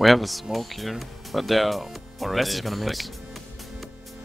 We have a smoke here, but they are already. Less is gonna back. miss.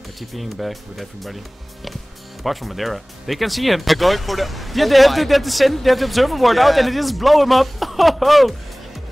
They're TPing back with everybody. Apart from Madeira. They can see him. They're going for the. Yeah, Oh they, have to, they have to send they have the observer ward out and they just blow him up. Oh, oh.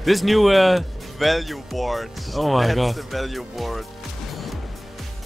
this new uh value ward. Oh my That's God. the value ward.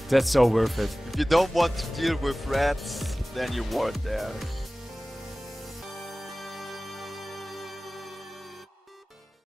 that's so worth it. If you don't want to deal with rats, then you ward there.